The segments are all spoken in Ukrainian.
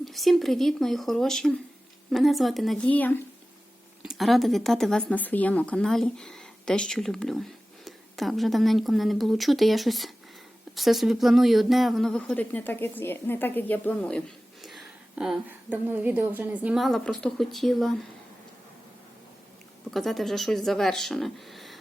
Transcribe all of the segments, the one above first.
Всім привіт, мої хороші! Мене звати Надія. Рада вітати вас на своєму каналі Те, що люблю. Так, вже давненько мене не було чути. Я щось все собі планую одне, а воно виходить не так, як, не так, як я планую. Е, Давно відео вже не знімала, просто хотіла показати вже щось завершене.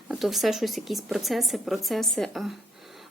А то все щось, якісь процеси, процеси, а,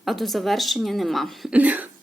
а до завершення нема.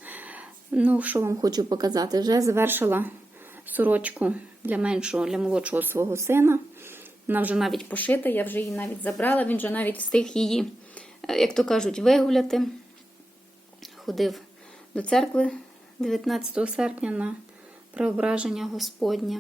Ну, що вам хочу показати? Вже завершила сорочку для меншого, для молодшого свого сина. Вона вже навіть пошита, я вже її навіть забрала, він вже навіть встиг її, е, як то кажуть, вигуляти. Ходив до церкви 19 серпня на преображення Господнє.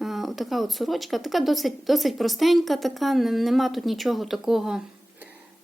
Е, Отака от сорочка, така досить, досить простенька, така, нема тут нічого такого,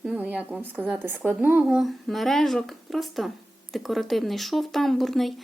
ну, як вам сказати, складного, мережок, просто декоративний шов тамбурний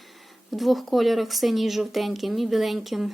в двох кольорах, синій і жовтеньким і біленьким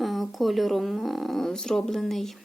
е, кольором е, зроблений.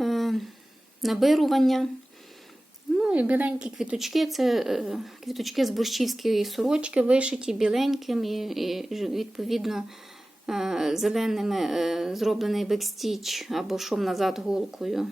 Е, Набирування. Ну і біленькі квіточки це квіточки з борщівської сорочки, вишиті біленьким і, і відповідно зеленими зроблений бекстіч або шов назад голкою.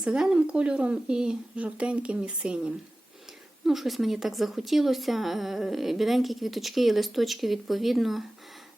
Зеленим кольором і жовтеньким і синім. Ну, щось мені так захотілося. Е, Біленькі квіточки і листочки, відповідно,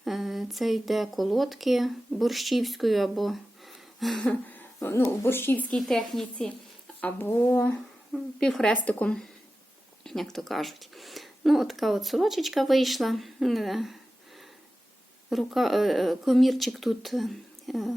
е, це йде колодки борщівською або ну, в борщівській техніці, або півхрестиком, як то кажуть. Ну, от така от сорочечка вийшла. Е, Рука, комірчик тут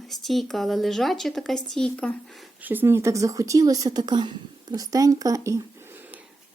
стійка, але лежача така стійка. Щось мені так захотілося, така простенька. І,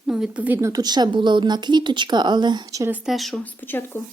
ну, відповідно, тут ще була одна квіточка, але через те, що спочатку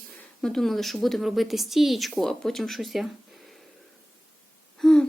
ми думали, що будемо робити стієчку, а потім щось я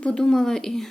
Подумала і,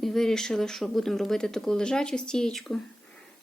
і вирішила, що будемо робити таку лежачу стієчку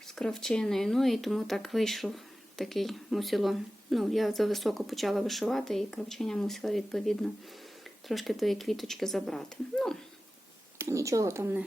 з кравчиною. Ну і тому так вийшов такий мусило. Ну, я зависоко почала вишивати, і кравчиня мусила, відповідно, трошки тої квіточки забрати. Ну, нічого там не.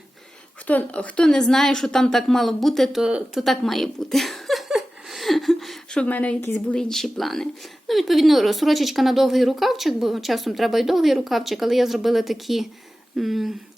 Хто, хто не знає, що там так мало бути, то, то так має бути. Щоб в мене якісь були інші плани. Ну, відповідно, сорочечка на довгий рукавчик, бо часом треба і довгий рукавчик, але я зробила такі,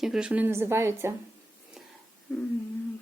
як же ж вони називаються,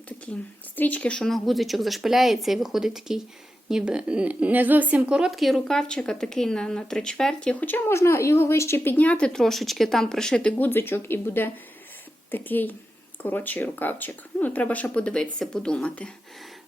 такі стрічки, що на гудзичок зашпиляється і виходить такий, ніби не зовсім короткий рукавчик, а такий на, на три чверті. Хоча можна його вище підняти трошечки, там пришити гудзичок і буде такий коротший рукавчик. Ну, треба ще подивитися, подумати.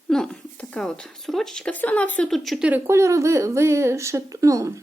Ну, така от сорочечка. Все на все тут чотири кольори ви, вишит, ну,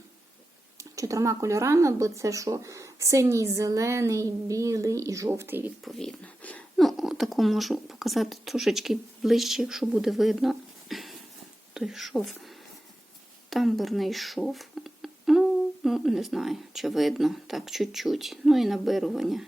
чотирма кольорами, бо це що синій, зелений, білий і жовтий, відповідно. Ну, таку можу показати трошечки ближче, якщо буде видно. Той шов, тамбурний шов. Ну, ну, не знаю, чи видно. Так, чуть-чуть. Ну і набирування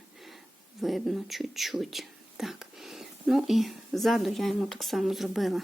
видно чуть-чуть. Так. Ну і ззаду я йому так само зробила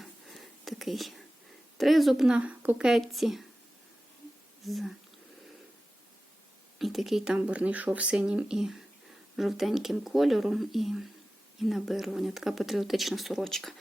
такий тризуб на кокетці. З... І такий тамбурний шов синім і жовтеньким кольором, і, і набирування. Така патріотична сорочка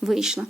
вийшла.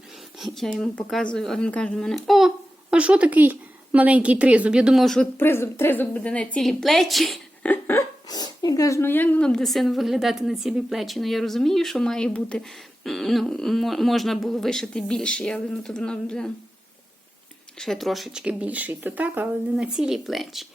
Я йому показую, а він каже мене: О, а що такий маленький тризуб? Я думала, що тризуб, тризуб буде на цілі плечі. Я кажу, ну як воно буде син виглядати на цілі плечі? Ну я розумію, що має бути, ну, можна було вишити більший, але ну, то воно буде ще трошечки більший, то так, але не на цілі плечі.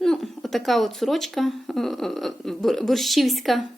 Ну, отака от сорочка е, е, бор- борщівська.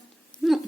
Ну,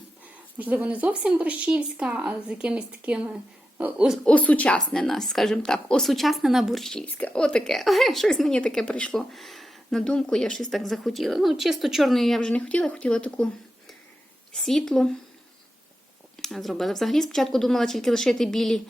можливо, не зовсім борщівська, а з якимись такими е, осучаснена, скажімо так, осучаснена борщівська. Отаке. Щось мені таке прийшло на думку, я щось так захотіла. Ну, чисто чорною я вже не хотіла, хотіла таку світлу. Зробила. Взагалі спочатку думала тільки лишити білі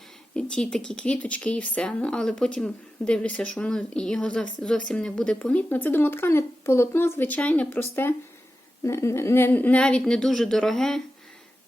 ті такі квіточки і все. Ну, але потім дивлюся, що воно його зовсім не буде помітно. Це домоткане полотно, звичайне, просте, не, не, навіть не дуже дороге.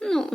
Ну,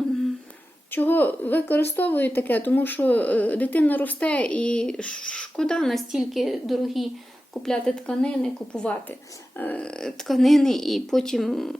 чого використовую таке? Тому що е, дитина росте і шкода настільки дорогі купляти тканини, купувати е, тканини і потім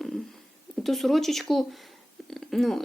ту сорочечку, ну,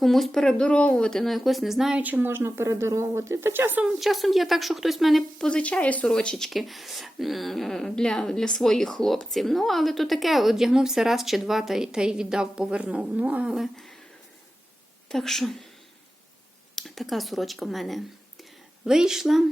комусь передаровувати, ну якось не знаю, чи можна передаровувати. Та часом часом є так, що хтось в мене позичає сорочечки для для своїх хлопців. Ну, але то таке, одягнувся раз чи два та, та й віддав, повернув. Ну, але так що така сорочка в мене вийшла.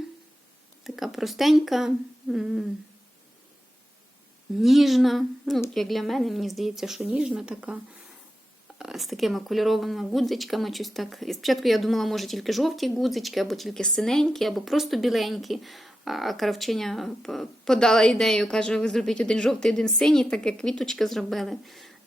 Така простенька, ніжна. Ну, як для мене, мені здається, що ніжна така. З такими кольоровими гудзичками, щось так. І спочатку я думала, може тільки жовті гудзички, або тільки синенькі, або просто біленькі. А кравчиня подала ідею, каже, ви зробіть один жовтий, один синій, так як квіточки зробили.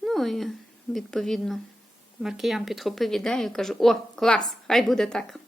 Ну і відповідно Маркіян підхопив ідею і каже: О, клас! Хай буде так.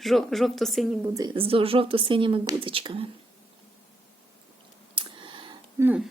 Жовто-сині гудзи, з жовто-синіми гудзичками. Ну,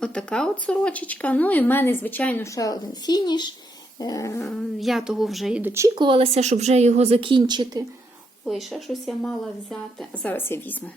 отака от сорочечка. Ну і в мене, звичайно, ще один фініш. Е, Я того вже і дочікувалася, щоб вже його закінчити. Ой, ще щось я мала взяти. Зараз я візьму.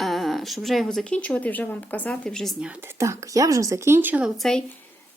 Е, Щоб вже його закінчувати, вже вам показати, вже зняти. Так, я вже закінчила оцей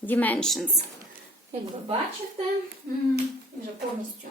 Dimensions. Як ви бачите, вже повністю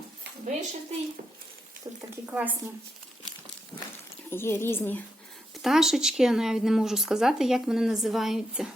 вишитий. Тут такі класні є різні пташечки, ну я навіть не можу сказати, як вони називаються.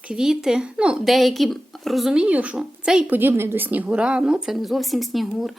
Квіти. Ну, деякі розумію, що цей подібний до снігура, ну це не зовсім снігур.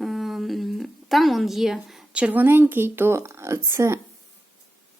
Ем, Там он є червоненький, то це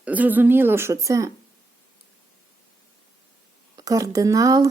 зрозуміло, що це кардинал.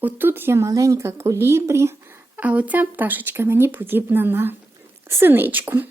Отут є маленька колібрі, а оця пташечка мені подібна на синичку.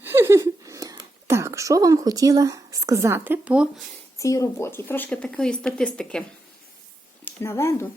Так, що вам хотіла сказати по цій роботі? Трошки такої статистики наведу.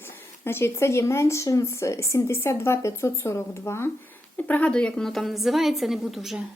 Значить, це Dimensions 72542. Не пригадую, як воно там називається, не буду вже е,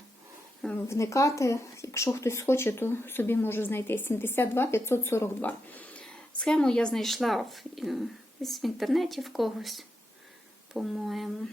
вникати. Якщо хтось хоче, то собі може знайти 72542. Схему я знайшла в, е, в інтернеті в когось, по-моєму.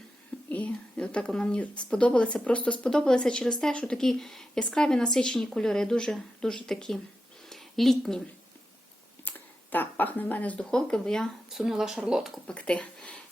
І отак вона мені сподобалася. Просто сподобалася через те, що такі яскраві насичені кольори, дуже, дуже такі літні. Так, пахне в мене з духовки, бо я всунула шарлотку пекти.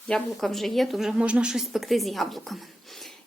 Яблука вже є, то вже можна щось пекти з яблуками.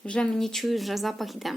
Вже мені чують, вже запах йде.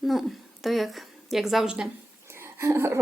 Ну, то як, як завжди.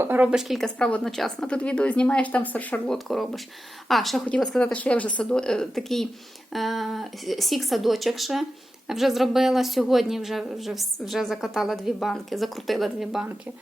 Робиш кілька справ одночасно. Тут відео знімаєш, там шарлотку робиш. А, ще хотіла сказати, що я вже садо, е, такий е, сік садочок ще вже зробила сьогодні, вже, вже, вже закатала дві банки, закрутила дві банки.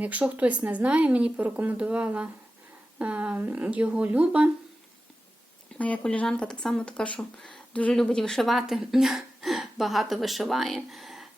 Якщо хтось не знає, мені порекомендувала е, його Люба. Моя коліжанка так само така, що дуже любить вишивати, багато вишиває.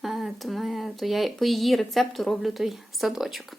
Е, Тому то я по її рецепту роблю той садочок.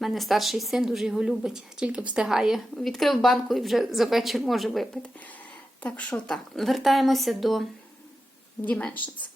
У мене старший син дуже його любить, тільки встигає. Відкрив банку і вже за вечір може випити. Так що так, вертаємося до Dimensions.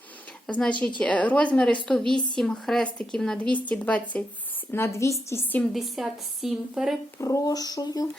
Значить, е, розміри 108 хрестиків на 220, на 277, перепрошую,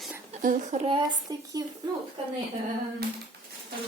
е, хрестиків. Ну, ткани, е,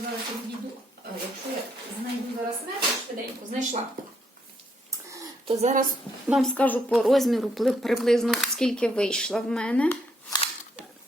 зараз відійду, якщо я знайду зараз метр швиденько, знайшла. То зараз вам скажу по розміру приблизно скільки вийшло в мене.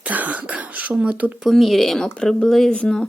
Так, що ми тут поміряємо? Приблизно,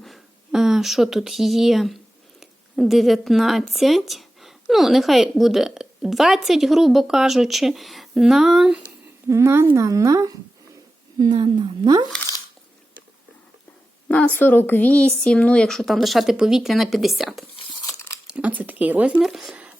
що тут є? 19, ну, нехай буде 20, грубо кажучи, на на, на, на, на, на, на, на 48, ну, якщо там лишати повітря на 50. Оце такий розмір.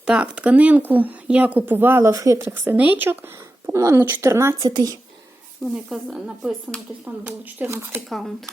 Так, тканинку я купувала в хитрих синичок. По-моєму, 14-й. Вони написано, десь там було 14-й каунт.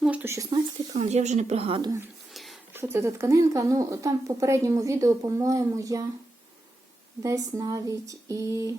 Може, то 16-й каунт, я вже не пригадую. Що це за тканинка? Ну, там в попередньому відео, по-моєму, я десь навіть і,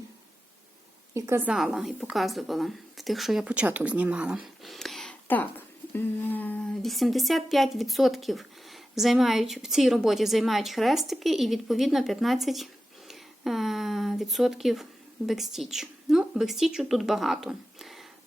і казала, і показувала в тих, що я початок знімала. Так, 85% займають в цій роботі займають хрестики, і відповідно 15% е, бекстіч. Ну, бекстічу тут багато.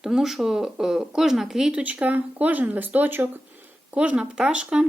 Тому що е, кожна квіточка, кожен листочок, кожна пташка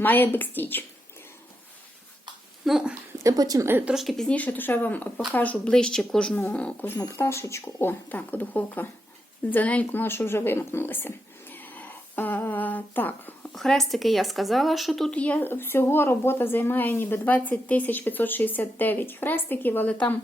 має бекстіч. Ну, потім е, трошки пізніше, то що я вам покажу ближче кожну, кожну пташечку. О, так, духовка зеленько, може, що вже вимкнулася. Так, хрестики я сказала, що тут є. Всього робота займає ніби 20 569 хрестиків, але там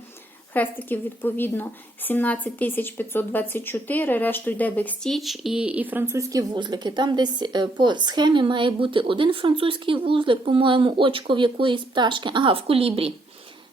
хрестиків відповідно 17 тисяч 524, решту йде бекстіч і, і французькі вузлики. Там десь е, по схемі має бути один французький вузлик, по-моєму, очко в якоїсь пташки. Ага, в кулібрі,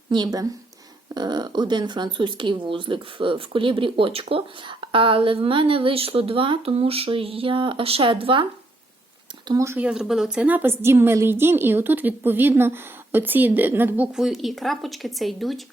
ніби. Е, Один французький вузлик в, кулібрі очко. Але в мене вийшло два, тому що я ще два. Тому що я зробила оцей напис Дім милий дім, і отут, відповідно, оці над буквою і крапочки це йдуть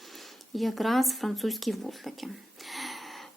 якраз французькі вузлики.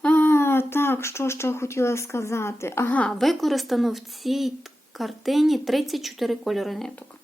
А, так, що ще хотіла сказати? Ага, використано в цій картині 34 кольори ниток.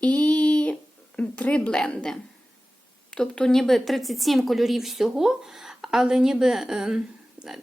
І три бленди. Тобто, ніби 37 кольорів всього, але ніби. Е,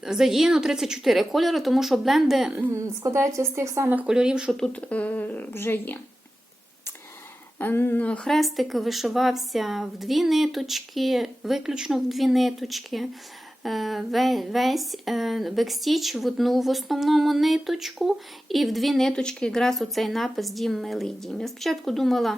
Задіяно 34 кольори, тому що бленди складаються з тих самих кольорів, що тут е, вже є. М, Хрестик вишивався в дві ниточки, виключно в дві ниточки. Е, Весь е, бекстіч в одну в основному ниточку, і в дві ниточки якраз оцей напис Дім милий дім. Я спочатку думала,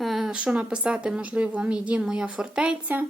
е, що написати, можливо, мій дім, моя фортеця.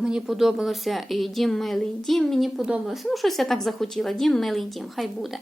Мені подобалося і дім милий дім, мені подобалося. Ну, щось я так захотіла. Дім милий дім, хай буде.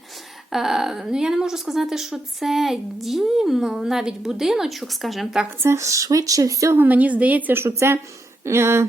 Ну, я не можу сказати, що це дім, навіть будиночок, скажімо так. Це швидше всього, мені здається, що це. е,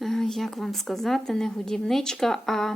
е, Як вам сказати, не годівничка, а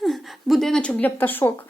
будиночок для пташок.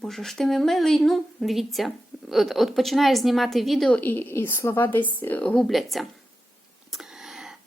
Боже ж ти мій милий, ну, дивіться, от, от починаєш знімати відео і, і слова десь е, губляться.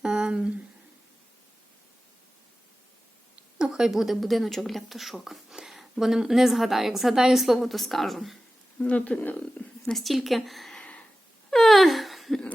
Ем, ну, хай буде будиночок для пташок. Бо не, не згадаю. Як згадаю слово, то скажу. Ну, то, ну, настільки е,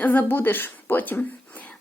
забудеш потім.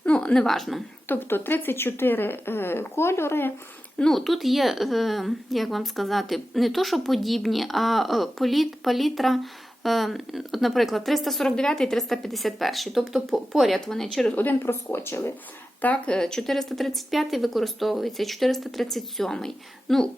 Ну, неважно. Тобто 34 е, кольори. Ну, тут є, е, як вам сказати, не то, що подібні, а е, політ, палітра, е, от, наприклад, 349 і 351. Тобто поряд вони через один проскочили. Так, е, 435 використовується, 437. Ну,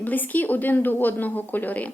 близькі один до одного кольори.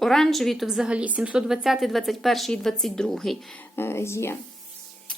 Оранжеві то взагалі 720, 21 і 22 е, є.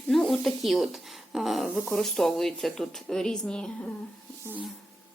Ну, от такі от використовуються тут різні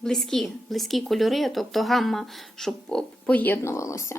близькі, близькі кольори, тобто гамма, щоб по- поєднувалося.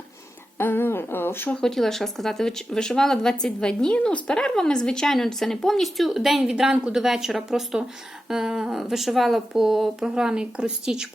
Е, е, Що хотіла ще сказати? Вишивала 22 дні. Ну, з перервами, звичайно, це не повністю день від ранку до вечора. Просто е, вишивала по програмі Кростіч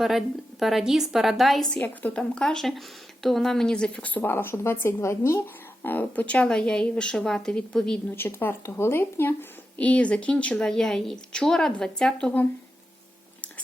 Paradise, Paradise, як хто там каже, то вона мені зафіксувала, що 22 дні. Е, Почала я її вишивати відповідно 4 липня, і закінчила я її вчора, 20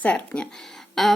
серпня.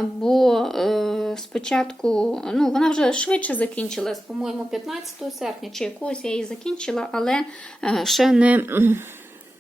Бо е, спочатку, ну, вона вже швидше закінчилась, по-моєму, 15 серпня чи якогось я її закінчила, але е, ще не,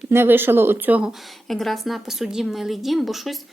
не вишила у цього якраз напису Дім милий дім, бо щось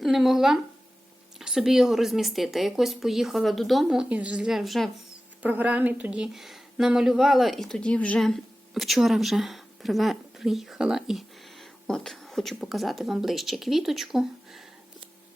не могла собі його розмістити. Якось поїхала додому і вже в програмі тоді намалювала, і тоді вже вчора вже приїхала і от хочу показати вам ближче квіточку.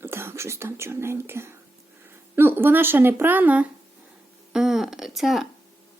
Так, щось там чорненьке. Ну, вона ще не прана. Е, Ця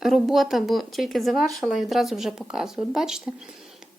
робота, бо тільки завершила і одразу вже показую. От бачите?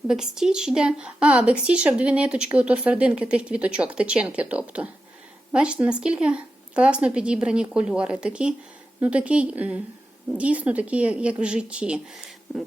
Бекстіч йде. А, бекстіч ще в дві ниточки, ото серединки тих квіточок, теченки, тобто. Бачите, наскільки класно підібрані кольори. Такі, ну такий, дійсно такі, як- в житті.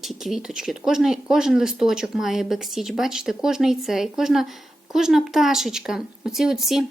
Ті квіточки. Кожний, кожен листочок має бекстіч, бачите, кожний цей, кожна, кожна пташечка. Оці оці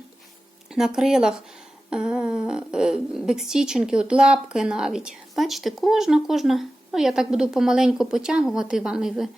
на крилах е, е, бекстіченки, от лапки навіть. Бачите, кожна, кожна. Ну, я так буду помаленьку потягувати вам, і ви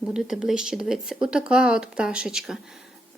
будете ближче дивитися. Отака от пташечка.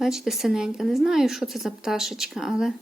Бачите, синенька. Не знаю, що це за пташечка, але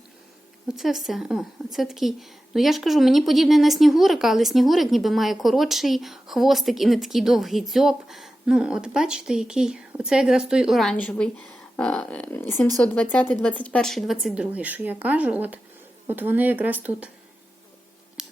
оце все. О, оце такий. Ну, я ж кажу, мені подібне на снігурика, але снігурик ніби має коротший хвостик і не такий довгий дзьоб. Ну, от бачите, який. Оце якраз той оранжевий. Е, 720, 21, 22, що я кажу, от, от вони якраз тут,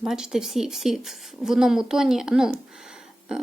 бачите, всі, всі в одному тоні, ну, е,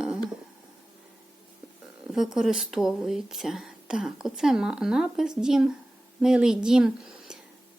використовуються. Так, оце напис дім, милий дім.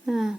Е,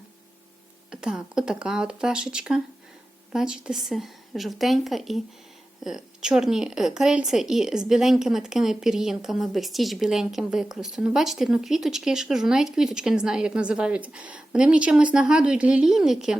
Так, отака от пташечка. Бачите, жовтенька і е, чорні е, крильця і з біленькими такими пір'їнками, бекстіч біленьким використано. Ну, бачите, ну квіточки, я ж кажу, навіть квіточки не знаю, як називаються. Вони мені чимось нагадують лілійники.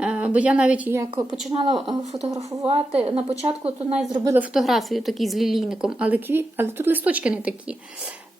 Е, Бо я навіть як починала е, фотографувати на початку, то навіть зробила фотографію такі з лілійником, але квіт, але тут листочки не такі.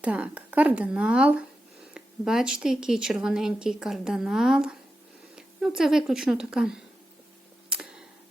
Так, кардинал. Бачите, який червоненький кардинал. Ну, це виключно така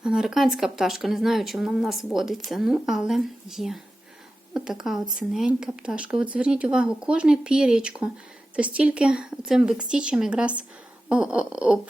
американська пташка. Не знаю, чи вона в нас водиться. Ну, але є. От така от синенька пташка. От зверніть увагу, кожне пір'ячко. Це стільки цим бекстічем якраз об,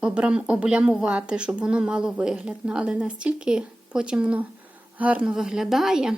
обрам, облямувати, щоб воно мало вигляд. Ну, але настільки потім воно гарно виглядає.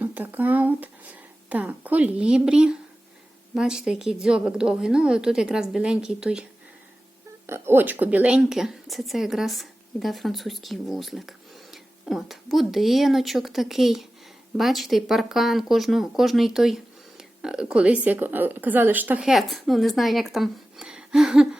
Отака от. Так, колібрі. Бачите, який дзьобик довгий. Ну, тут якраз біленький той очко біленьке. Це, це якраз йде французький вузлик. От, будиночок такий. Бачите, і паркан, кожну, кожний той, е, колись, як е, казали, штахет. Ну, не знаю, як там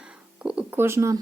кожна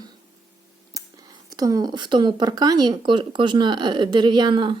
в тому, в тому паркані, кожна е, дерев'яна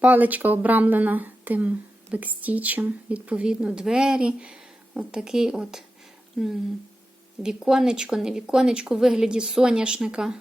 паличка обрамлена тим бекстічем, відповідно, двері. От такий от віконечко, не віконечко в вигляді соняшника.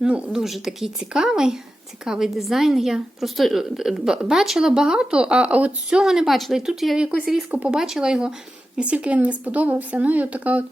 Ну, дуже такий цікавий, цікавий дизайн. Я просто е, бачила багато, а, от цього не бачила. І тут я якось різко побачила його, і стільки він мені сподобався. Ну, і от така от,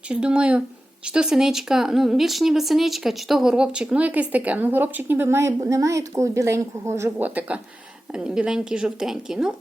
чи думаю, чи то синичка, ну, більше ніби синичка, чи то горобчик, ну, якесь таке. Ну, горобчик ніби має, не має такого біленького животика, е, біленький, жовтенький. Ну,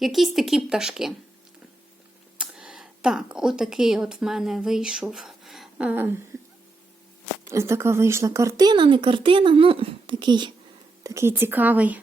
якісь такі пташки. Так, отакий от в мене вийшов. Е, така вийшла картина, не картина, ну, такий, такий цікавий.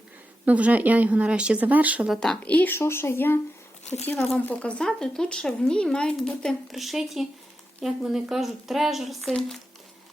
Ну, вже я його нарешті завершила. Так, і що ще я хотіла вам показати? Тут ще в ній мають бути пришиті, як вони кажуть, трежерси.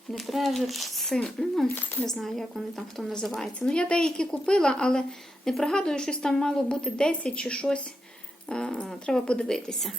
Не трежерси, ну, не знаю, як вони там хто називається. Ну, я деякі купила, але не пригадую, щось там мало бути 10 чи щось. Треба подивитися.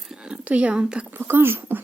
То я вам так покажу. От.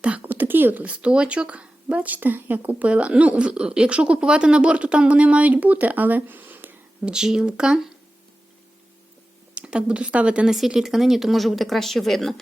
Так, от такий от листочок. Бачите, я купила. Ну, якщо купувати набор, то там вони мають бути, але бджілка. Так буду ставити на світлій тканині, то може буде краще видно.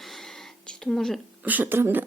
Чи то може ще треба. буде-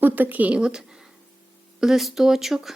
От листочок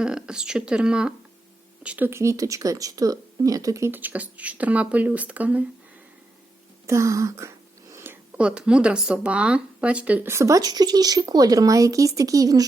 е, з чотирма, чи то квіточка, чи то. Ні, то квіточка з чотирма пелюстками. Так. От, мудра сова. Бачите, сова чуть-чуть інший колір, має якийсь такий, він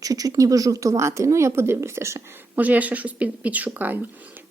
чуть-чуть ніби жовтуватий. Ну, я подивлюся ще. Може, я ще щось під, підшукаю.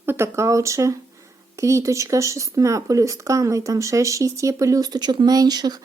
Отака от ще квіточка з шістьма пелюстками, і там ще шість є пелюсточок менших.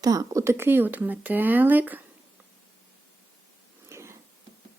Так, отакий от метелик.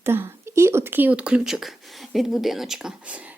Так, і отакий от ключик від будиночка.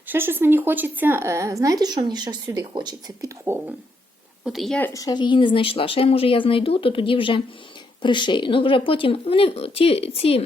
Ще щось мені хочеться, е, знаєте, що мені ще сюди хочеться? Підкову. От я ще її не знайшла. Ще, може, я знайду, то тоді вже пришию. Ну, вже потім вони ті, ці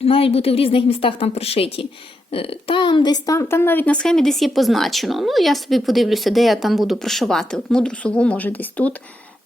мають бути в різних містах там пришиті. Е, Там, десь там, там навіть на схемі десь є позначено. Ну, я собі подивлюся, де я там буду пришивати. От мудру сову, може, десь тут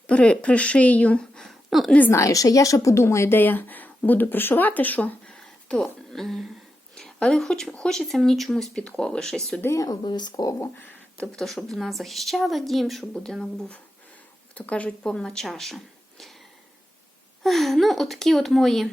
при, пришию. Ну, не знаю, ще я ще подумаю, де я буду пришивати, що. То, але хоч, хочеться мені чомусь підкови ще сюди обов'язково. Тобто, щоб вона захищала дім, щоб будинок був, як то кажуть, повна чаша. Ну, от такі от мої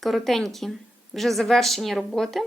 коротенькі, вже завершені роботи.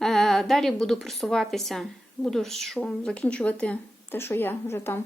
Е, Далі буду просуватися, буду що, закінчувати те, що я вже там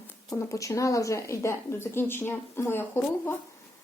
починала, вже йде до закінчення моя хоругва.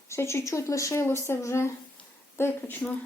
Ще чуть-чуть лишилося вже виключно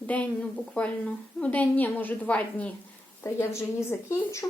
день, ну буквально, ну день, ні, може два дні. Та я вже її закінчу,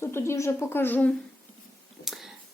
то тоді вже покажу.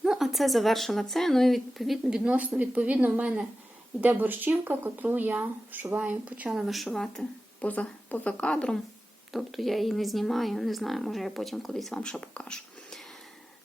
Ну, а це завершила це. Ну і відповідно, відносно, відповідно в мене йде борщівка, котру я вшиваю, почала вишивати поза, поза кадром. Тобто я її не знімаю, не знаю, може я потім колись вам ще покажу.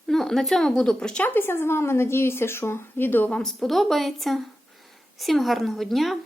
Ну, на цьому буду прощатися з вами. Надіюся, що відео вам сподобається. Всім гарного дня!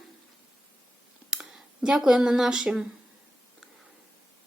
Дякуємо нашим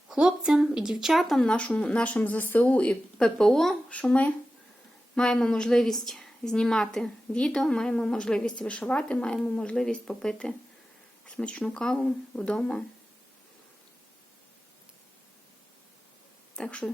хлопцям і дівчатам, нашому, нашим ЗСУ і ППО, що ми маємо можливість знімати відео, маємо можливість вишивати, маємо можливість попити смачну каву вдома. Так що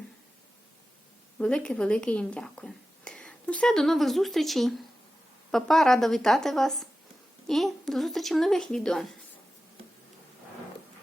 велике-велике їм дякую. Ну все, до нових зустрічей. Папа, рада вітати вас. І до зустрічі в нових відео.